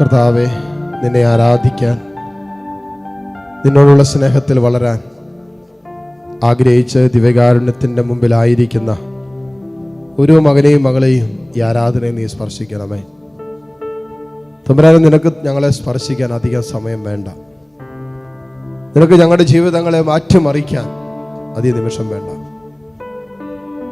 കർത്താവെ നിന്നെ ആരാധിക്കാൻ നിന്നോടുള്ള സ്നേഹത്തിൽ വളരാൻ ആഗ്രഹിച്ച് ദിവ്യകാരുണ്യത്തിന്റെ മുമ്പിലായിരിക്കുന്ന ഓരോ മകനെയും മകളെയും ഈ ആരാധനയെ നീ സ്പർശിക്കണമേ. തമ്പുരാനെ നിനക്ക് ഞങ്ങളെ സ്പർശിക്കാൻ അധികം സമയം വേണ്ട. നിനക്ക് ഞങ്ങളുടെ ജീവിതങ്ങളെ മാറ്റിമറിക്കാൻ അധിക നിമിഷം വേണ്ട.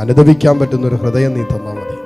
അനുദപിക്കാൻ പറ്റുന്നൊരു ഹൃദയം നീ തന്നാൽ മതി.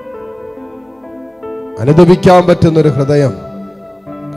അനുദപിക്കാൻ പറ്റുന്നൊരു ഹൃദയം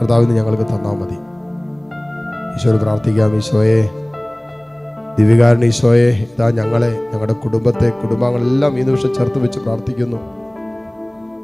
കർത്താവിന് ഞങ്ങൾക്ക് തന്നാൽ മതി. ഈശോയോട് പ്രാർത്ഥിക്കാം ഈശോയെ. ദിവികാരൻ ഈശോയെ ഇതാ ഞങ്ങളെ ഞങ്ങളുടെ കുടുംബത്തെ കുടുംബങ്ങളെല്ലാം ഈ നിമിഷം ചേർത്ത് വെച്ച് പ്രാർത്ഥിക്കുന്നു.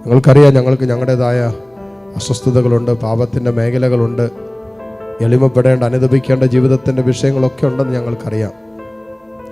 ഞങ്ങൾക്കറിയാം ഞങ്ങൾക്ക് ഞങ്ങളുടേതായ അസ്വസ്ഥതകളുണ്ട് പാപത്തിന്റെ മേഖലകളുണ്ട്. എളിമപ്പെടേണ്ട അനുദപിക്കേണ്ട ജീവിതത്തിന്റെ വിഷയങ്ങളൊക്കെ ഉണ്ടെന്ന് ഞങ്ങൾക്കറിയാം.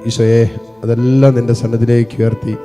ഈശോയെ അതെല്ലാം നിന്റെ സന്നദ്ധിയിലേക്ക് ഉയർത്തി.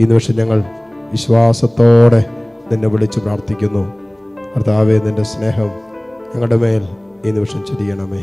ഈ നിമിഷം ഞങ്ങൾ വിശ്വാസത്തോടെ നിന്നെ വിളിച്ച് പ്രാർത്ഥിക്കുന്നു. കർത്താവെ നിന്റെ സ്നേഹം ഞങ്ങളുടെ മേൽ ഈ നിമിഷം ചൊരിയണമേ.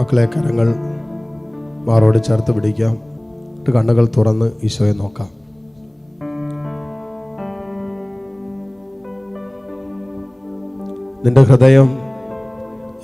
മക്കളെ കരങ്ങൾ മാറോട് ചേർത്ത് പിടിക്കാം. കണ്ണുകൾ തുറന്ന് ഈശോയെ നോക്കാം. നിന്റെ ഹൃദയം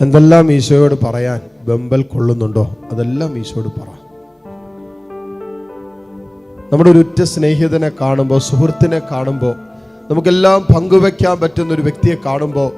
എന്തെല്ലാം ഈശോയോട് പറയാൻ വെമ്പൽ കൊള്ളുന്നുണ്ടോ? അതെല്ലാം ഈശോയോട് പറ. നമ്മുടെ ഒരു ഉറ്റ സ്നേഹിതനെ കാണുമ്പോൾ സുഹൃത്തിനെ കാണുമ്പോൾ നമുക്കെല്ലാം പങ്കുവെക്കാൻ പറ്റുന്ന ഒരു വ്യക്തിയെ കാണുമ്പോൾ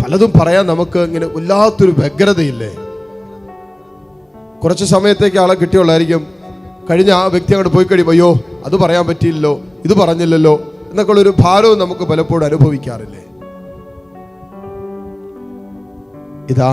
പലതും പറയാൻ നമുക്ക് ഇങ്ങനെ വല്ലാത്തൊരു വ്യഗ്രതയില്ലേ? കുറച്ച് സമയത്തേക്ക് ആളെ കിട്ടിയുള്ളായിരിക്കും. കഴിഞ്ഞ ആ വ്യക്തി അങ്ങോട്ട് പോയി കഴിയുമ്പോൾ അയ്യോ അത് പറയാൻ പറ്റിയില്ലല്ലോ ഇത് പറഞ്ഞില്ലല്ലോ എന്നൊക്കെ ഉള്ളൊരു ഭാരവും നമുക്ക് പലപ്പോഴും അനുഭവിക്കാറില്ലേ? ഇതാ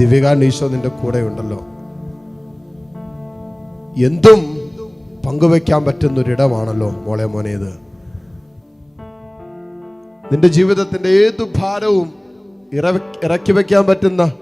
ദിവ്യകാരൻ ഈശോ നിന്റെ കൂടെ ഉണ്ടല്ലോ എന്തും പങ്കുവെക്കാൻ പറ്റുന്ന ഒരിടമാണല്ലോ മോളെ മോനേത് നിന്റെ ജീവിതത്തിന്റെ ഏതു ഭാരവും ഇറ ഇറക്കി വെക്കാൻ പറ്റുന്ന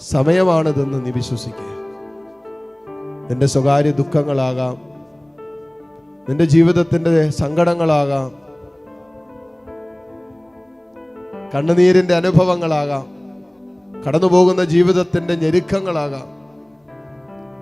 സമയമാണിതെന്ന് നീ വിശ്വസിക്കുക നിന്റെ സ്വകാര്യ ദുഃഖങ്ങളാകാം നിന്റെ ജീവിതത്തിന്റെ സങ്കടങ്ങളാകാം കണ്ണുനീരിന്റെ അനുഭവങ്ങളാകാം കടന്നുപോകുന്ന ജീവിതത്തിന്റെ ഞെരുക്കങ്ങളാകാം.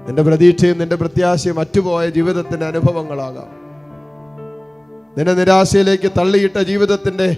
നിന്റെ പ്രതീക്ഷയും നിന്റെ പ്രത്യാശയും മറ്റുപോയ ജീവിതത്തിന്റെ അനുഭവങ്ങളാകാം. നിന്നെ നിരാശയിലേക്ക് തള്ളിയിട്ട ജീവിതത്തിന്റെ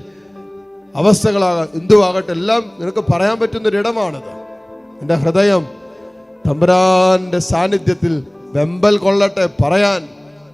അവസ്ഥകളാകാം. എന്തുവാകട്ടെ എല്ലാം നിനക്ക് പറയാൻ പറ്റുന്ന ഒരിടമാണിത് നിന്റെ ഹൃദയം തമ്പുരാന്റെ സാന്നിധ്യത്തിൽ വെമ്പൽ കൊള്ളട്ടെ പറയാൻ.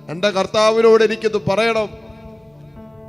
എന്റെ കർത്താവിനോട് എനിക്കിത് പറയണം.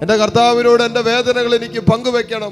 എന്റെ കർത്താവിനോട് എന്റെ വേദനകൾ എനിക്ക് പങ്കുവെക്കണം.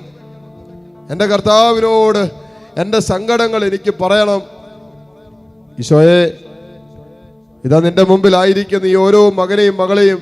എന്റെ കർത്താവിനോട് എന്റെ സങ്കടങ്ങൾ എനിക്ക് പറയണം. ഈശോയെ ഇതാ നിന്റെ മുമ്പിലായിരിക്കുന്ന ഈ ഓരോ മകനെയും മകളെയും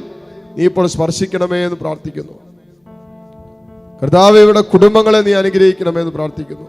നീ ഇപ്പോൾ സ്പർശിക്കണമേ എന്ന് പ്രാർത്ഥിക്കുന്നു. കർത്താവ് ഇവിടെ കുടുംബങ്ങളെ നീ അനുഗ്രഹിക്കണമേ എന്ന് പ്രാർത്ഥിക്കുന്നു.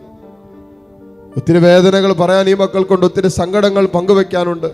ഒത്തിരി വേദനകൾ പറയാൻ ഈ മക്കൾക്കുണ്ട് ഒത്തിരി സങ്കടങ്ങൾ പങ്കുവെക്കാനുണ്ട്.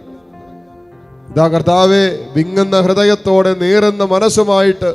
ഇതാ കർത്താവെ വിങ്ങുന്ന ഹൃദയത്തോടെ നീറുന്ന മനസ്സുമായിട്ട്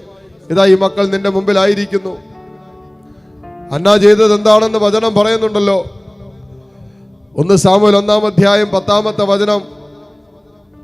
ഇതാ ഈ മക്കൾ നിന്റെ മുമ്പിലായിരിക്കുന്നു. അന്ന ചെയ്തത് എന്താണെന്ന് വചനം പറയുന്നുണ്ടല്ലോ. ഒന്ന് സാമുൽ ഒന്നാം അധ്യായം പത്താമത്തെ വചനം.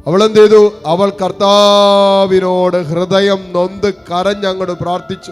അവൾ എന്ത് ചെയ്തു അവൾ കർത്താവിനോട് ഹൃദയം നൊന്ത് കരഞ്ഞങ്ങോട്ട് പ്രാർത്ഥിച്ചു.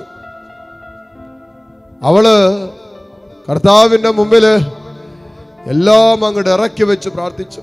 അവൾ കർത്താവിന്റെ മുമ്പിൽ എല്ലാം അങ്ങോട്ട് ഇറക്കി വെച്ച് പ്രാർത്ഥിച്ചു.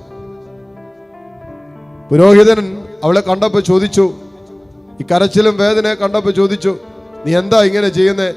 പുരോഹിതൻ അവളെ കണ്ടപ്പോ ചോദിച്ചു ഈ കരച്ചിലും വേദനയെ കണ്ടപ്പോ ചോദിച്ചു നീ എന്താ ഇങ്ങനെ ചെയ്യുന്നേ?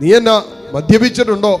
നീ എന്നാ മദ്യപിച്ചിട്ടുണ്ടോ?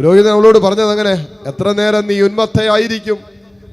പുരോഹിതൻ അവളോട് പറഞ്ഞത് അങ്ങനെ എത്ര നേരം നീ ഉന്മത്തയായിരിക്കും?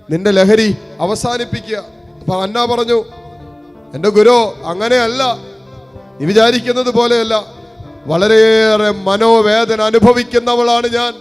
നിന്റെ ലഹരി അവസാനിപ്പിക്കുക. അപ്പൊ അന്ന പറഞ്ഞു എന്റെ ഗുരു അങ്ങനെയല്ല. നീ വിചാരിക്കുന്നത് പോലെയല്ല. വളരെയേറെ മനോവേദന അനുഭവിക്കുന്നവളാണ് ഞാൻ.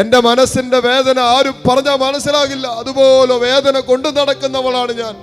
എന്റെ മനസ്സിന്റെ വേദന ആരും പറഞ്ഞാൽ മനസ്സിലാകില്ല. അതുപോലെ വേദന കൊണ്ടു നടക്കുന്നവളാണ് ഞാൻ.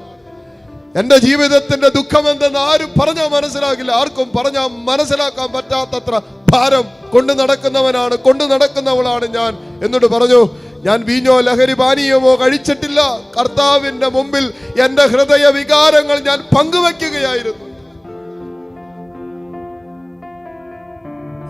എന്റെ ജീവിതത്തിന്റെ ദുഃഖം എന്തെന്ന് ആരും പറഞ്ഞാൽ മനസ്സിലാകില്ല. ആർക്കും പറഞ്ഞാൽ മനസ്സിലാക്കാൻ പറ്റാത്തത്ര ഭാരം കൊണ്ടു നടക്കുന്നവനാണ് കൊണ്ടു നടക്കുന്നവളാണ് ഞാൻ. എന്നിട്ട് പറഞ്ഞു ഞാൻ വീഞ്ഞോ ലഹരി പാനീയമോ കഴിച്ചിട്ടില്ല. കർത്താവിന്റെ മുമ്പിൽ എന്റെ ഹൃദയ വികാരങ്ങൾ ഞാൻ പങ്കുവെക്കുകയായിരുന്നു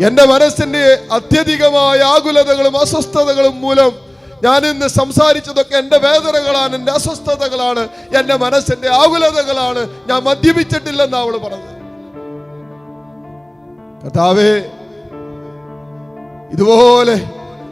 എന്റെ മനസ്സിന്റെ അത്യധികമായ ആകുലതകളും അസ്വസ്ഥതകളും മൂലം ഞാൻ ഇന്ന് സംസാരിച്ചതൊക്കെ എന്റെ വേദനകളാണ് എന്റെ അസ്വസ്ഥതകളാണ് എന്റെ മനസ്സിന്റെ ആകുലതകളാണ്. ഞാൻ മദ്യപിച്ചിട്ടില്ലെന്ന് അവൾ പറഞ്ഞത്. കഥാവേ ഇതുപോലെ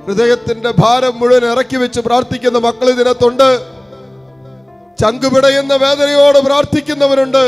ഹൃദയത്തിന്റെ ഭാരം മുഴുവൻ ഇറക്കി വെച്ച് പ്രാർത്ഥിക്കുന്ന മക്കൾ ഇതിനകത്തുണ്ട്. ചങ്കുപിടയുന്ന വേദനയോട് പ്രാർത്ഥിക്കുന്നവരുണ്ട്.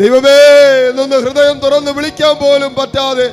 ദൈവമേ എന്നൊന്ന് ഹൃദയം തുറന്ന് വിളിക്കാൻ പോലും പറ്റാതെ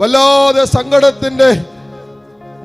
വല്ലാതെ സങ്കടത്തിന്റെ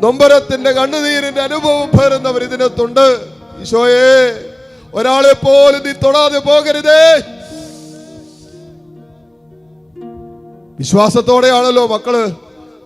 നൊമ്പരത്തിന്റെ കണ്ണുനീരിന്റെ അനുഭവം പേരുന്നവർ ഇതിനകത്തുണ്ട്. ഈശോയെ ഒരാളെ പോലും നീ തൊടാതെ പോകരുതേ. വിശ്വാസത്തോടെയാണല്ലോ മക്കൾ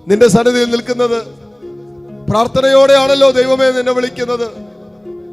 നിന്റെ സന്നിധിയിൽ നിൽക്കുന്നത്. പ്രാർത്ഥനയോടെയാണല്ലോ ദൈവമേ നിന്നെ വിളിക്കുന്നത്.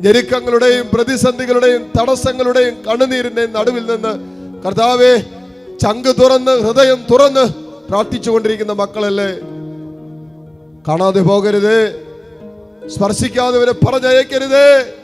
ഞെരുക്കങ്ങളുടെയും പ്രതിസന്ധികളുടെയും തടസ്സങ്ങളുടെയും കണ്ണുനീരിന്റെയും നടുവിൽ നിന്ന് കർത്താവെ ചങ്ക് തുറന്ന് ഹൃദയം തുറന്ന് പ്രാർത്ഥിച്ചുകൊണ്ടിരിക്കുന്ന മക്കളല്ലേ? കാണാതെ പോകരുതേ. സ്പർശിക്കാതെ പറഞ്ഞയക്കരുത്.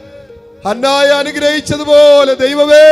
ഹന്നായ അനുഗ്രഹിച്ചതുപോലെ ദൈവമേ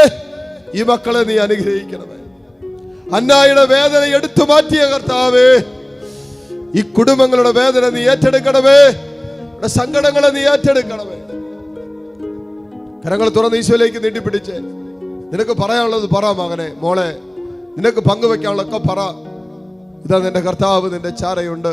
ഈ മക്കളെ നീ അനുഗ്രഹിക്കണമേ. ഹന്നായുടെ വേദന എടുത്തു മാറ്റിയ കർത്താവേ ഈ കുടുംബങ്ങളുടെ വേദന നീ ഏറ്റെടുക്കണമേ. സങ്കടങ്ങളെ നീ ഏറ്റെടുക്കണമേ. കരങ്ങൾ തുറന്ന് ഈശോയിലേക്ക് നീട്ടിപ്പിടിച്ച് നിനക്ക് പറയാനുള്ളത് പറ മകനെ മോളെ നിനക്ക് പങ്കുവെക്കാനുള്ളതൊക്കെ പറ. ഇതാ നിന്റെ കർത്താവ് നിന്റെ ചാരയുണ്ട്.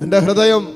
നിന്റെ ഹൃദയം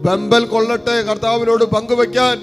ബമ്പൽ കൊള്ളട്ടെ കർത്താവിനോട് പങ്കുവെക്കാൻ.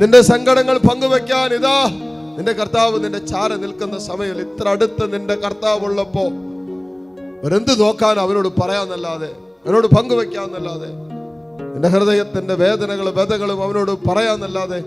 നിന്റെ സങ്കടങ്ങൾ പങ്കുവെക്കാൻ. ഇതാ നിന്റെ കർത്താവ് നിന്റെ ചാര നിൽക്കുന്ന സമയം ഇത്ര അടുത്ത് നിന്റെ കർത്താവ് ഉള്ളപ്പോ ഒരെന്ത് നോക്കാൻ അവനോട് പറയാന്നല്ലാതെ അവനോട് പങ്കുവെക്കാന്നല്ലാതെ എന്റെ ഹൃദയത്തിന്റെ വേദനകളും വ്യതകളും അവനോട് പറയാന്നല്ലാതെ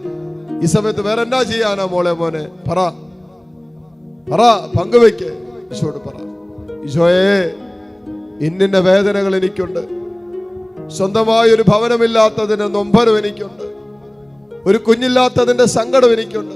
ഈ സമയത്ത് വേറെ എന്നാ ചെയ്യാനാ മോളെ മോനെ? പറ. പറ പങ്കുവെക്ക്. ഈശോട് പറ. ഈശോയെ ഇന്നിന്റെ വേദനകൾ എനിക്കുണ്ട്. സ്വന്തമായ ഒരു ഭവനമില്ലാത്തതിന്റെ നൊമ്പരം എനിക്കുണ്ട്. ഒരു കുഞ്ഞില്ലാത്തതിന്റെ സങ്കടം എനിക്കുണ്ട്.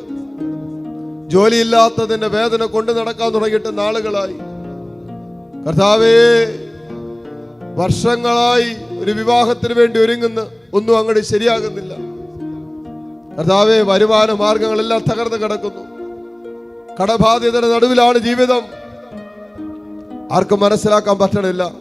ജോലിയില്ലാത്തതിന്റെ വേദന കൊണ്ടു നടക്കാൻ തുടങ്ങിയിട്ട് നാളുകളായി. കർത്താവേ വർഷങ്ങളായി ഒരു വിവാഹത്തിന് വേണ്ടി ഒരുങ്ങുന്ന ഒന്നും അങ്ങോട്ട് ശരിയാകുന്നില്ല. കർത്താവേ വരുമാന മാർഗങ്ങളെല്ലാം തകർന്നു കിടക്കുന്നു. കടബാധ്യതയുടെ നടുവിലാണ് ജീവിതം. ആർക്കും മനസ്സിലാക്കാൻ പറ്റണില്ല.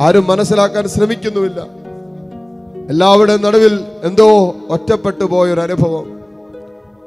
ആരും മനസ്സിലാക്കാൻ ശ്രമിക്കുന്നുമില്ല. എല്ലാവരുടെയും നടുവിൽ എന്തോ ഒറ്റപ്പെട്ടു പോയൊരു അനുഭവം.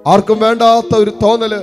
ആർക്കും വേണ്ടാത്ത ഒരു തോന്നൽ.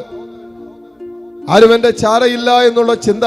ആരും എന്റെ ചാരയില്ല എന്നുള്ള ചിന്ത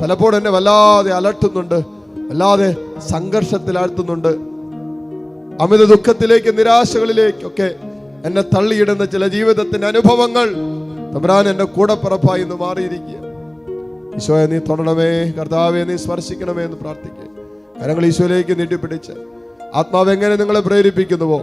പലപ്പോഴും എന്നെ വല്ലാതെ അലട്ടുന്നുണ്ട് വല്ലാതെ സംഘർഷത്തിലാഴ്ത്തുന്നുണ്ട്. അമിത ദുഃഖത്തിലേക്ക് നിരാശകളിലേക്കൊക്കെ എന്നെ തള്ളിയിടുന്ന ചില ജീവിതത്തിന്റെ അനുഭവങ്ങൾ തമ്പുരാൻ എന്റെ കൂടപ്പിറപ്പായി ഇന്ന് മാറിയിരിക്കുക ഈശോയെ നീ തൊടണമേ കർത്താവെ നീ സ്പർശിക്കണമേ എന്ന് പ്രാർത്ഥിക്കുക. കരങ്ങൾ ഈശോയിലേക്ക് നീട്ടിപ്പിടിച്ച് ആത്മാവ് എങ്ങനെ നിങ്ങളെ പ്രേരിപ്പിക്കുന്നുവോ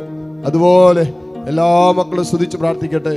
അതുപോലെ എല്ലാ മക്കളും സ്തുതിച്ച് പ്രാർത്ഥിക്കട്ടെ.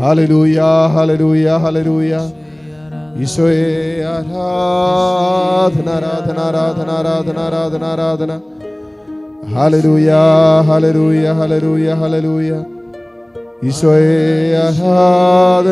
ഹലലൂയ ഹലലൂയ ഹലലൂയ ഈശോയെ ആരാധന ആരാധന ആരാധന ആരാധന ആരാധന ആരാധന ഹലരൂയ ഹലരൂയ ഹലരൂയ ഹലരൂയ ഈശോയെ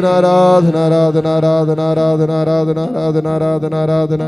ആരാധന ആരാധന ആരാധന ആരാധന ആരാധന ആരാധന ആരാധന ആരാധന ആരാധന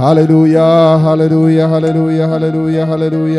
ഹലരൂയ ഹലരൂയ ഹലരൂയ ഹലരൂയ ഹലരൂയ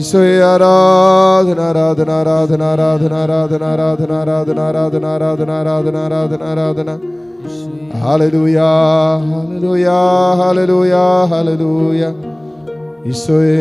ഈശോയെ ആരാധന ആരാധന ആരാധന ആരാധന ആരാധന ആരാധന ആരാധന ആരാധന ആരാധന ആരാധന ആരാധന ആരാധന ഹലലൂയ ഹലലൂയ ഹലലൂയ ഹലലൂയ ഈശോയെ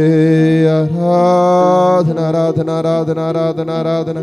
ആരാധന ആരാധന ആരാധന ആരാധന ആരാധന.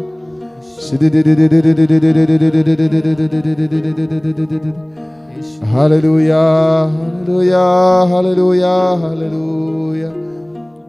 ഹലലൂയ ഹലലൂയ ഹലലൂയ ഹലലൂയ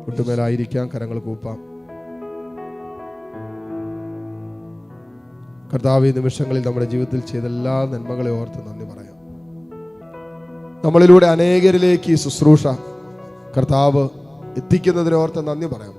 ഒട്ടുമേലായിരിക്കാം കരങ്ങൾ കൂപ്പാം. കർത്താവ് ഈ നിമിഷങ്ങളിൽ നമ്മുടെ ജീവിതത്തിൽ ചെയ്ത എല്ലാ നന്മകളെ ഓർത്ത് നന്ദി പറയാം. നമ്മളിലൂടെ അനേകരിലേക്ക് ഈ ശുശ്രൂഷ കർത്താവ് എത്തിക്കുന്നതിനോർത്ത് നന്ദി പറയാം.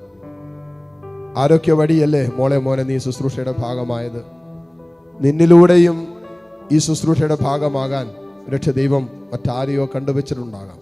ആരോഗ്യ വഴിയല്ലേ മോളെ മോനെ നീ ശുശ്രൂഷയുടെ ഭാഗമായത്? നിന്നിലൂടെയും ഈ ശുശ്രൂഷയുടെ ഭാഗമാകാൻ രക്ഷ ദൈവം മറ്റാരെയോ കണ്ടുവച്ചിട്ടുണ്ടാകാം.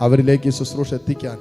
അവരിലേക്ക് ഈ ശുശ്രൂഷ എത്തിക്കാൻ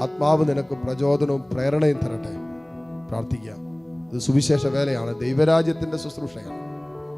ആത്മാവ് നിനക്ക് പ്രചോദനവും പ്രേരണയും തരട്ടെ. പ്രാർത്ഥിക്കാം ഇത് സുവിശേഷ വേലയാണ്. ദൈവരാജ്യത്തിന്റെ ശുശ്രൂഷയാണ്.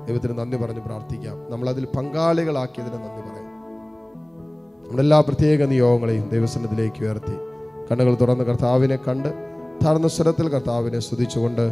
ദൈവത്തിന് നന്ദി പറഞ്ഞ് പ്രാർത്ഥിക്കാം. നമ്മളതിൽ പങ്കാളികളാക്കിയതിന് നന്ദി പറയാം. നമ്മുടെ എല്ലാ പ്രത്യേക നിയോഗങ്ങളെയും ദൈവസന്നിധിയിലേക്ക് ഉയർത്തി കണ്ണുകൾ തുറന്ന് കർത്താവിനെ കണ്ട് താഴ്ന്ന സ്വരത്തിൽ കർത്താവിനെ സ്തുതിച്ചുകൊണ്ട്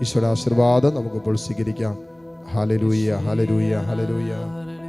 ഈശ്വര ആശീർവാദം നമുക്കിപ്പോൾ സ്വീകരിക്കാം ഹലരൂയ ഹലരൂയ ഹലരൂയ ഹലലൂയ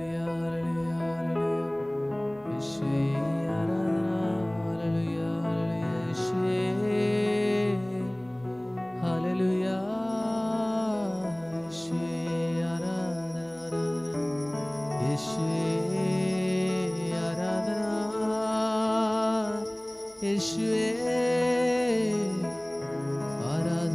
Yeshua.